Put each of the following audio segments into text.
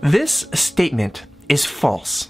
This statement is false.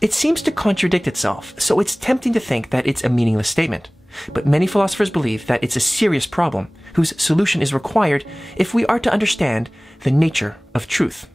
It seems to contradict itself, so it's tempting to think that it's a meaningless statement. But many philosophers believe that it's a serious problem whose solution is required if we are to understand the nature of truth.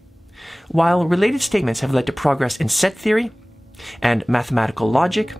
While related statements have led to progress in set theory and mathematical logic,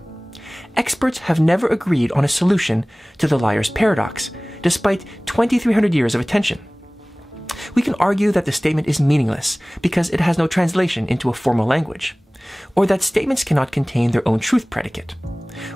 experts have never agreed on a solution to the liar's paradox, despite 2,300 years of attention. We can argue that the statement is meaningless because it has no translation into a formal language, or that statements cannot contain their own truth predicate,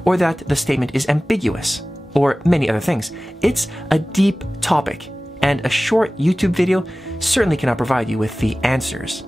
or that the statement is ambiguous, or many other things. It's a deep topic, and a short YouTube video certainly cannot provide you with the answers.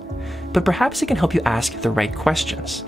But perhaps it can help you ask the right questions.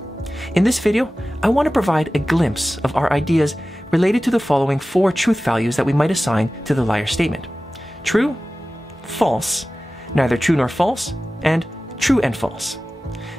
In this video, I want to provide a glimpse of our ideas related to the following four truth values that we might assign to the liar statement true, false, neither true nor false, and true and false.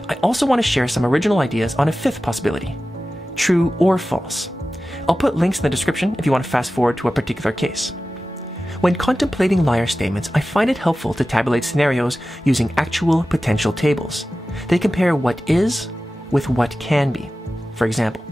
I also want to share some original ideas on a fifth possibility true or false. I'll put links in the description if you want to fast forward to a particular case. When contemplating liar statements, I find it helpful to tabulate scenarios using actual potential tables. They compare what is with what can be. For example,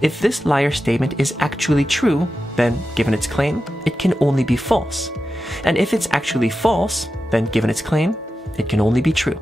if this liar statement is actually true, then given its claim, it can only be false. And if it's actually false, then given its claim, it can only be true.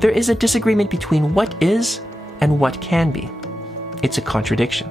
There is a disagreement between what is and what can be. It's a contradiction.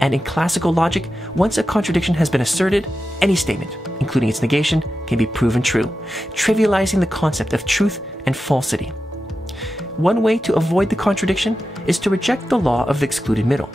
And in classical logic, once a contradiction has been asserted, any statement, including its negation, can be proven true, trivializing the concept of truth and falsity. One way to avoid the contradiction is to reject the law of the excluded middle.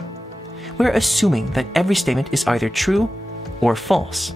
We're assuming that every statement is either true or false.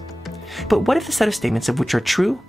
But what if the set of statements of which are true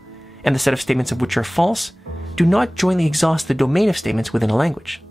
and the set of statements of which are false do not jointly exhaust the domain of statements within a language?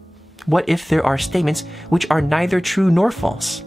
What if there are statements which are neither true nor false?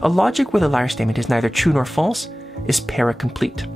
A logic where the liar statement is neither true nor false is paracomplete.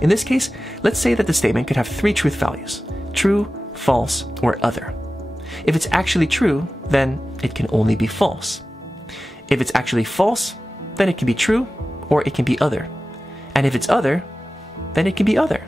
In this case, let's say that the statement could have three truth values true, false, or other. If it's actually true, then it can only be false. If it's actually false, then it can be true or it can be other. And if it's other, then it can be other.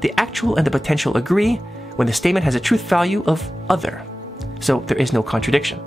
The actual and the potential agree when the statement has a truth value of other. So there is no contradiction.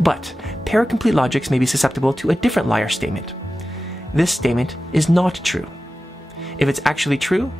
But paracomplete logics may be susceptible to a different liar statement. This statement is not true. If it's actually true,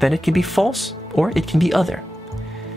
then it can be false or it can be other.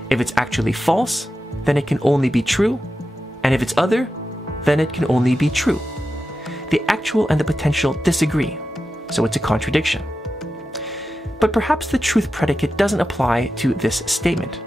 If it's actually false, then it can only be true. And if it's other, then it can only be true. The actual and the potential disagree, so it's a contradiction. But perhaps the truth predicate doesn't apply to this statement.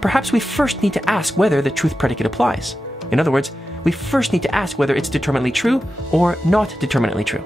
Perhaps we first need to ask whether the truth predicate applies. In other words, we first need to ask whether it's determinately true or not determinately true.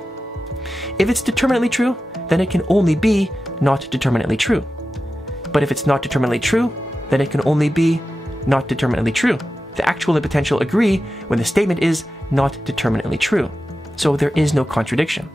If it's determinately true, then it can only be not determinately true. But if it's not determinately true, then it can only be not determinately true. The actual and potential agree when the statement is not determinately true. So there is no contradiction.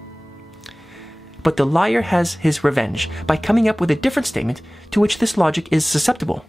But the liar has his revenge by coming up with a different statement to which this logic is susceptible.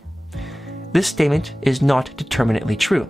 This statement is not determinately true.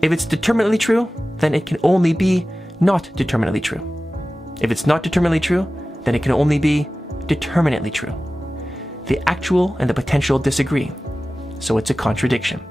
If it's determinately true, then it can only be not determinately true. If it's not determinately true, then it can only be determinately true. The actual and the potential disagree, so it's a contradiction.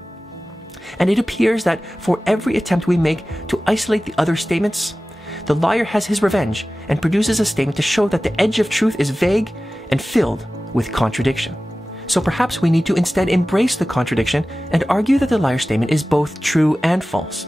And it appears that for every attempt we make to isolate the other statements, the liar has his revenge and produces a statement to show that the edge of truth is vague and filled with contradiction. So perhaps we need to instead embrace the contradiction and argue that the liar statement is both true and false.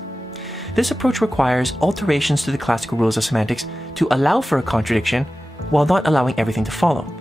This approach requires alterations to the classical rules of semantics to allow for a contradiction while not allowing everything to follow.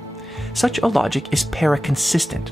Such a logic is paraconsistent.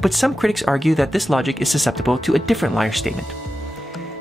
But some critics argue that this logic is susceptible to a different liar statement.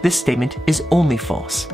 This statement is only false.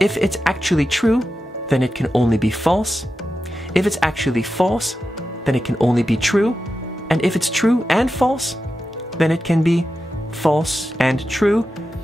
If it's actually true, then it can only be false. If it's actually false, then it can only be true. And if it's true and false, then it can be false and true,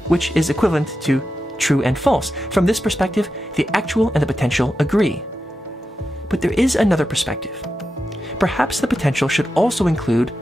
which is equivalent to true and false. From this perspective, the actual and the potential agree. But there is another perspective. Perhaps the potential should also include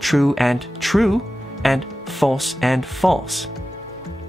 true and true and false and false.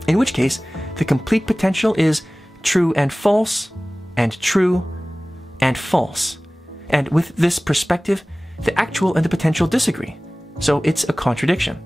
In which case, the complete potential is true and false and true and false. And with this perspective, the actual and the potential disagree. So it's a contradiction.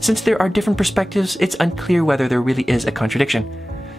Since there are different perspectives, it's unclear whether there really is a contradiction.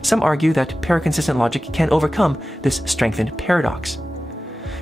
Some argue that paraconsistent logic can overcome this strengthened paradox.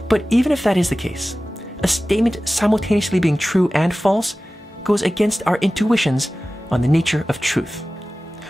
But even if that is the case, a statement simultaneously being true and false goes against our intuitions on the nature of truth.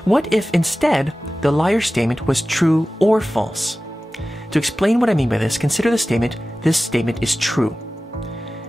What if instead the liar statement was true or false? To explain what I mean by this, consider the statement this statement is true.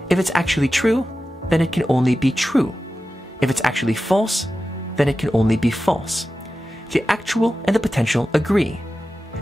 If it's actually true, then it can only be true. If it's actually false, then it can only be false. The actual and the potential agree,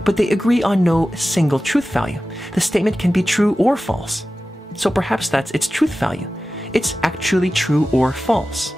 but they agree on no single truth value. The statement can be true or false. So perhaps that's its truth value. It's actually true or false.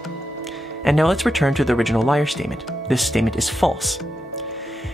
And now let's return to the original liar statement. This statement is false.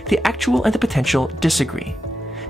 The actual and the potential disagree,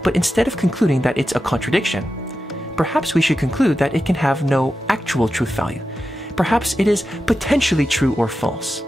but instead of concluding that it's a contradiction, perhaps we should conclude that it can have no actual truth value. Perhaps it is potentially true or false.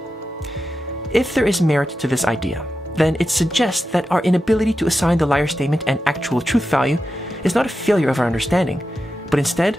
If there is merit to this idea, then it suggests that our inability to assign the liar statement an actual truth value is not a failure of our understanding, but instead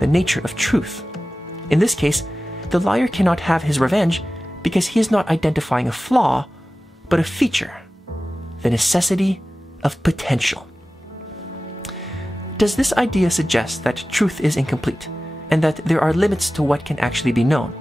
the nature of truth. In this case, the liar cannot have his revenge because he is not identifying a flaw, but a feature the necessity of potential. Does this idea suggest that truth is incomplete and that there are limits to what can actually be known?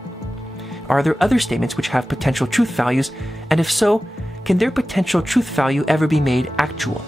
Are there other statements which have potential truth values, and if so, can their potential truth value ever be made actual?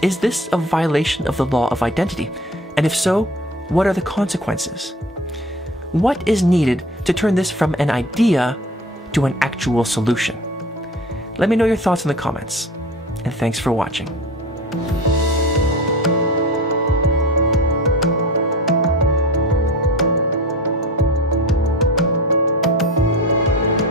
Is this a violation of the law of identity? And if so, what are the consequences? What is needed to turn this from an idea to an actual solution? Let me know your thoughts in the comments, and thanks for watching.